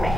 Amy.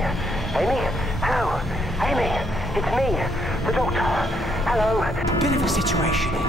Amy? Hello? Amy, it's me, the doctor. Hello. Bit of a situation here.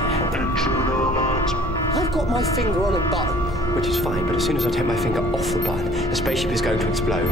I've got my finger on a button. Which is fine, but as soon as I take my finger off the button, the spaceship is going to explode.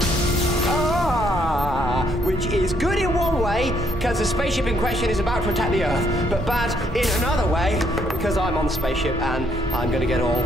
Ah! Which is good in one way, because the spaceship in question is about to attack the Earth, but bad in another way, because I'm on the spaceship and I'm going to get all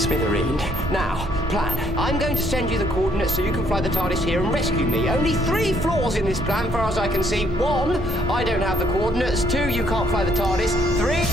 smithereened. Now, plan. I'm going to send you the coordinates so you can fly the TARDIS here and rescue me. Only three flaws in this plan, far as I can see. One, I don't have the coordinates. Two, you can't fly the TARDIS. Three,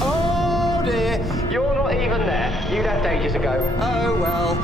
oh dear, you're not even there. You left ages ago. Oh well.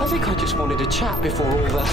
I think I just wanted to chat before all the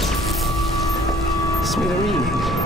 smithereening.